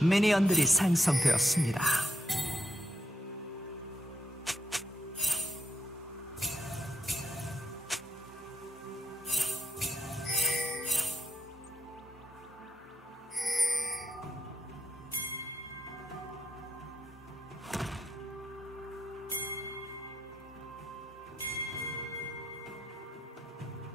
미니언들이 생성되었습니다.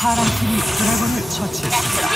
파란 팀이 드래곤을 처치했습니다.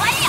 완료!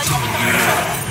전투!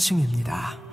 층입니다.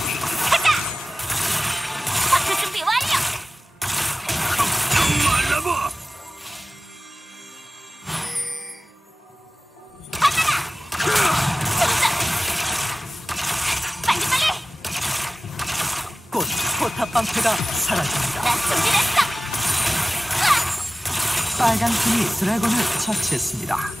드래곤을 처치했습니다.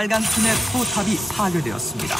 빨간 팀의 포탑이 파괴되었습니다.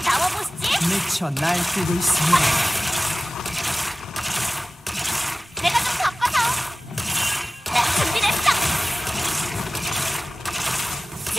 잡아보시지. 미쳐 날뛰고 있습니다. 내가 좀 바빠서. 난 네, 준비됐어.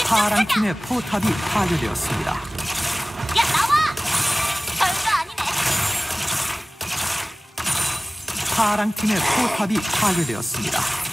파란 팀의 포탑이 파괴되었습니다. 야 나와. 별거 아니네. 파란 팀의 포탑이 파괴되었습니다.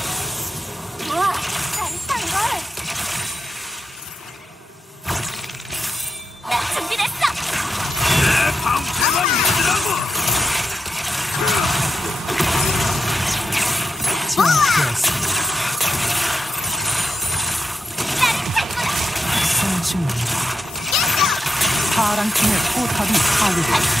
파랑 팀의 포탑이 파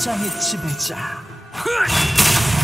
전장의 지배자.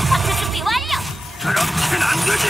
박수 준비 완료. 저렇게는 안 되지.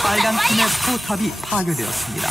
빨간 팀의 포탑이 파괴되었습니다.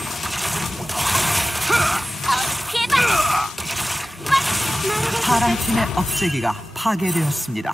파랑 팀의 억제기가 파괴되었습니다.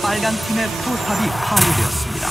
빨간 팀의 포탑이 파괴되었습니다.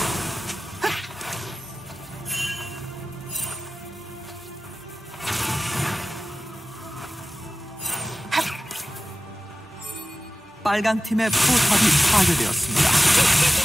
빨간 팀의 포탑이 파괴되었습니다.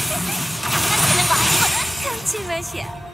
장난치는 거 아니거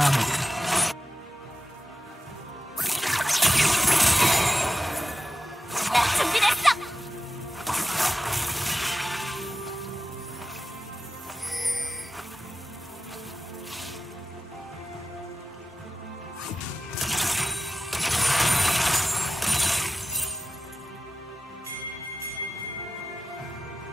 mama.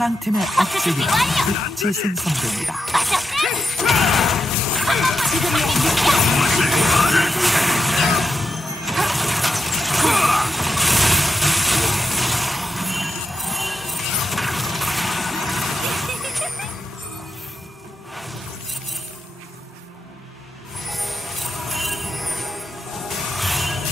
파랑팀의 곧 재생성됩니다.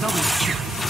Double kill.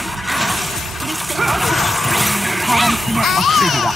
파랑팀의 억제기가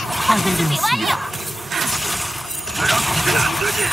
준비 파괴되었습니다. 완료. 그렇게는 안 되지.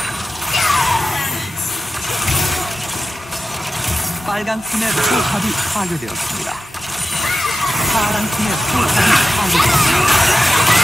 빨간 팀의 포탑이 파괴되었습니다. 파랑팀의 포탑이 파괴되었습니다.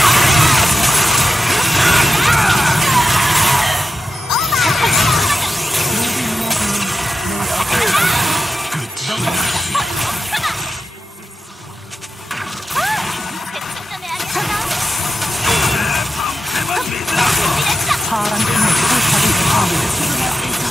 파란 팀의 탈탑이 파괴됐습니 다.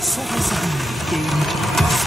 소환사는 게임